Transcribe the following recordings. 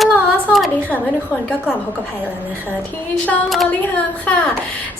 ฮัลโหล สวัสดีค่ะเพื่อนทุกคนก็กลับพบกับแพรแล้วนะคะ ที่ช่อง Only Hub ค่ะ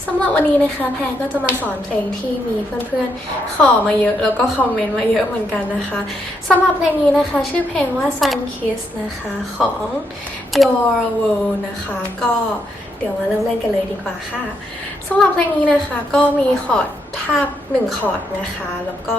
สำหรับวันนี้นะคะ แพรก็จะมาสอนเพลงที่มีเพื่อนๆ ขอมาเยอะ แล้วก็คอมเมนต์มาเยอะเหมือนกันนะคะสำหรับเพลงนี้นะคะ ชื่อเพลงว่า Sun Kiss นะคะของ Your World นะคะ ก็ เดี๋ยวมาเริ่มเล่นกันเลยดีกว่าค่ะสำหรับเพลงนี้นะคะก็มีคอร์ดทาบหนึ่งคอร์ดนะคะ แล้วก็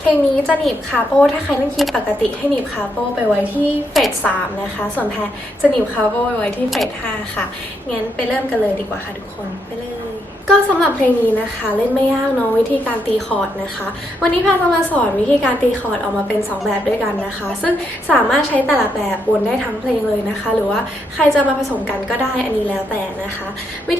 เพลงนี้จะหนีบคาโป ถ้าใครเล่นคีย์ปกติให้หนีบคาโปไปไว้ที่เฟสสามนะคะ ส่วนแพรจะหนีบคาโปไปไว้ที่เฟสห้าค่ะงั้นไปเริ่มกันเลยดีกว่าค่ะทุกคนไปเลย ก็สำหรับเพลงนี้นะคะเล่นไม่ยากเนาะวิธีการตีคอร์ดนะคะ วันนี้แพรจะมาสอนวิธีการตีคอร์ดออกมาเป็น 2 แบบด้วยกันนะคะ ซึ่งสามารถใช้แต่ละแบบวนได้ทั้งเพลงเลยนะคะ หรือว่าใครจะมาผสมกันก็ได้อันนี้แล้วแต่นะคะ วิ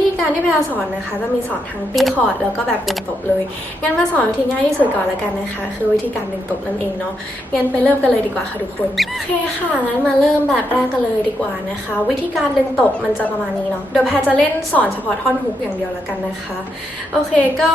ธีการที่แพรสอนนะคะ จะมีสอนทั้งตีคอร์ดแล้วก็แบบดึงตบเลยงั้นมาสอนวิธีง่ายที่สุดก่อนละกันนะคะ คือวิธีการดึงตบนั่นเองเนาะงั้นไปเริ่มกันเลยดีกว่าค่ะทุกคนโอเคค่ะงั้นมาเริ่มแบบแรกกันเลยดีกว่านะคะ วิธีการดึงตบมันจะประมาณนี้เนาะเดี๋ยวแพรจะเล่นสอนเฉพาะท่อนฮุกอย่างเดียวละกันนะคะโอเคก็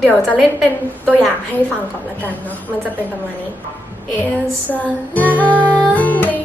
เดี๋ยวจะเล่นเป็นตัวอย่างให้ฟังก่อนละกันเนาะมันจะเป็นประมาณนี้ It's a lovely,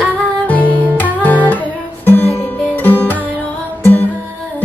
lovely butterfly in the night of time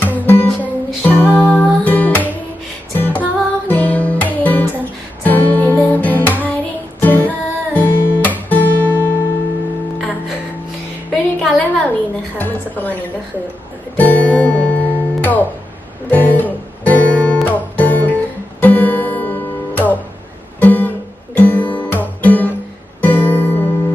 ฉันฉันโชคดีที่โลกนี้มีเธอทำให้ลืมเรื่องร้ายที่เจออะวิธีการเล่นแบบนี้นะคะ มันจะประมาณนี้ก็คือดึง top. Dun.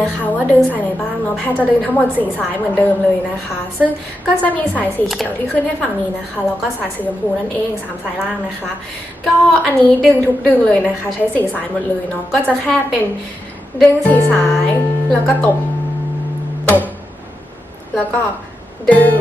นะคะว่าดึงสายไหนบ้างเนาะแพทย์จะดึงทั้งหมด 4 สายเหมือนเดิมเลยนะคะ ซึ่งก็จะมีสายสีเขียวที่ขึ้นให้ฝั่งนี้นะคะแล้วก็สายสีชมพูนั่นเอง 3 สายล่างนะคะ ก็อันนี้ดึงทุกดึงเลยนะคะ ใช้สีสายหมดเลยเนาะก็จะแค่เป็นดึงสีสายแล้วก็ตบตบแล้วก็ดึง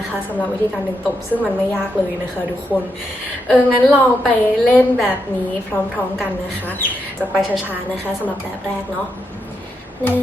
นะคะสำหรับวิธีการดึงตบซึ่งมันไม่ยากเลยนะคะทุกคน เอองั้นลองไปเล่นแบบนี้พร้อมๆกันนะคะ จะไปช้าๆนะคะสำหรับแบบแรกเนาะหนึ่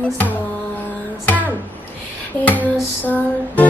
งสองสาม y o u so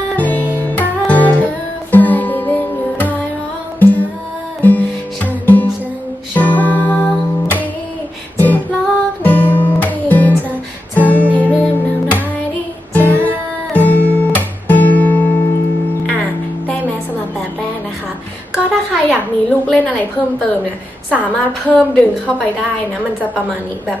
อะไรเพิ่มเติมเนี่ยสามารถเพิ่มดึงเข้าไปได้นะมันจะประมาณนี้แบบ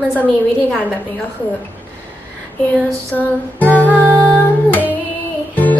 มันจะมีวิธีการแบบนี้ก็คือ You're so lovely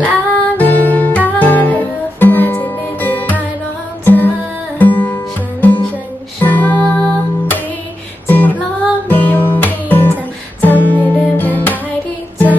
lovely butterfly ที่บินอยู่ได้รอบเธอฉันฉันโชคดีที่โลกนี้มีเธอทำให้เรื่องร้ายที่เจอ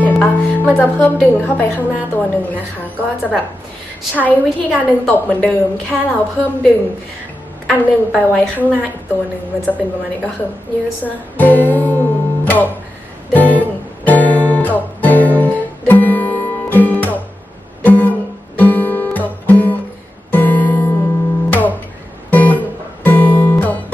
เห็นปะมันจะเพิ่มดึงเข้าไปข้างหน้าตัวหนึ่งนะคะ ก็จะแบบ ใช้วิธีการดึงตบเหมือนเดิม แค่เราเพิ่มดึง อันหนึงไปไว้ข้างหน้าอีกตัวหนึ่งมันจะเป็นประมาณนี้ก็คือ use a ดึงตบดึงดึง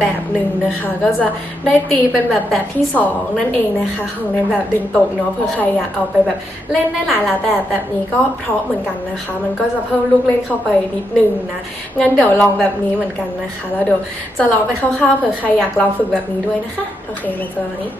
แบบหนึ่งนะคะ ก็จะได้ตีเป็นแบบแบบที่สองนั่นเองนะคะ ของในแบบดึงตบเนาะเผื่อใครอยากเอาไปแบบเล่นได้หลายหลายแบบแบบนี้ก็เพราะเหมือนกันนะคะ มันก็จะเพิ่มลูกเล่นเข้าไปนิดนึงนะงั้นเดี๋ยวลองแบบนี้เหมือนกันนะคะ แล้วเดี๋ยวจะลองไปคร่าวๆเผื่อใครอยากลองฝึกแบบนี้ด้วยนะคะโอเคมาเจอวันนี้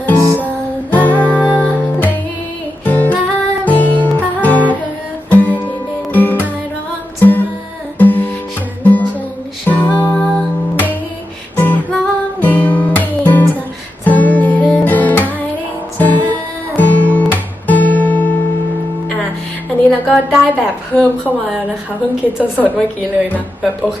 นี่แล้วก็ได้แบบเพิ่มเข้ามาแล้วนะคะ เพิ่งคิดสดเมื่อกี้เลยนะแบบโอเค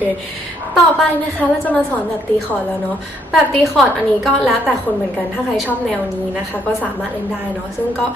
ต่อไปนะคะเราจะมาสอนแบบตีคอร์ดแล้วเนาะแบบตีคอร์ดอันนี้ก็แล้วแต่คนเหมือนกันถ้าใครชอบแนวนี้นะคะ ก็สามารถเล่นได้เนาะซึ่งก็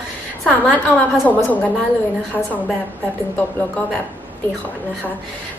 สามารถเอามาผสมผสมกันได้เลยนะคะสองแบบแบบดึงตบแล้วก็แบบตีคอร์ดนะคะ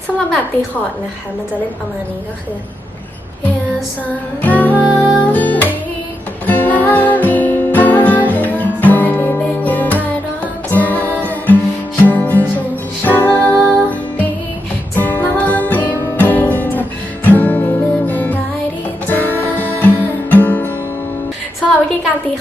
สำหรับแบบตีคอร์ดนะคะ มันจะเล่นประมาณนี้ก็คือ Yes, I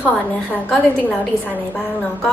คอร์ดนะคะ ก็จริงๆแล้วดีไซน์ไหนบ้างเนาะก็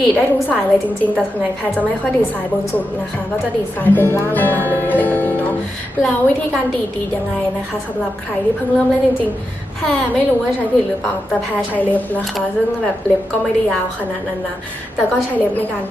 ดีได้ทุกสายเลยจริง ๆ แต่ส่วนใหญ่แพรจะไม่ค่อยดีไซน์บนสุดนะคะ ก็จะดีไซน์เป็นล่างลงมาเลยอะไรแบบนี้เนาะแล้ววิธีการดีดดีดยังไงนะคะสำหรับใครที่เพิ่งเริ่มเล่นจริง ๆ แพรไม่รู้ว่าใช้ผิดหรือเปล่าแต่แพรใช้เล็บนะคะ ซึ่งแบบเล็บก็ไม่ได้ยาวขนาดนั้นนะแต่ก็ใช้เล็บในการ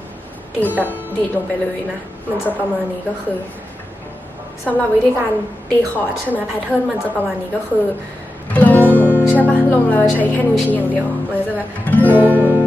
ดีดแบบดีดลงไปเลยนะ มันจะประมาณนี้ก็คือสำหรับวิธีการตีคอร์ดใช่ไหมแพทเทิร์นมันจะประมาณนี้ก็คือลง ใช่ปะลงแล้วใช้แค่นิ้วชี้อย่างเดียว มันจะแบบลง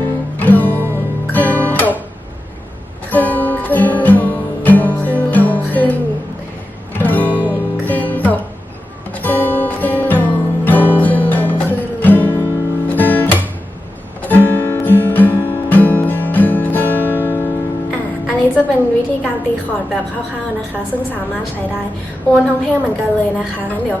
นนี้จะเป็นวิธีการตีคอร์ดแบบคร่าวๆนะคะ ซึ่งสามารถใช้ได้วนทั้งเพลงเหมือนกันเลยนะคะงั้นเดี๋ยว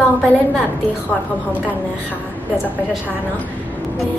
ลองไปเล่นแบบตีคอร์ดพร้อมๆกันนะคะ เดี๋ยวจะไปช้าๆเนาะหนึ่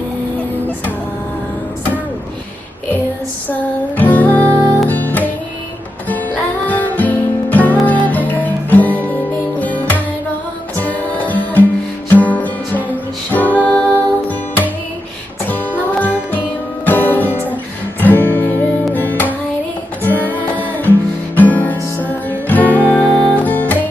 งสองสาม It's a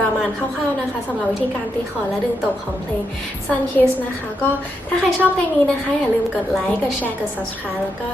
ประมาณคร่าวๆนะคะสำหรับวิธีการตีคอร์ดและดึงตบของเพลง Sun Kiss นะคะ ก็ถ้าใครชอบเพลงนี้นะคะ อย่าลืมกดไลค์กดแชร์กด subscribe แล้วก็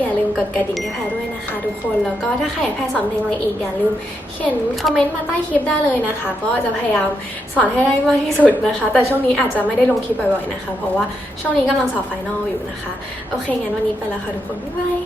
อย่าลืมกดกระดิ่งให้แพรด้วยนะคะ ทุกคนแล้วก็ถ้าใครอยากแพรสอนเพลงอะไรอีกอย่าลืมเขียนคอมเมนต์มาใต้คลิปได้เลยนะคะ ก็จะพยายามสอนให้ได้มากที่สุดนะคะ แต่ช่วงนี้อาจจะไม่ได้ลงคลิปบ่อยๆนะคะ เพราะว่าช่วงนี้กำลังสอบไฟนอลอยู่นะคะโอเคงั้นวันนี้ไปแล้วค่ะทุกคนบ๊ายบาย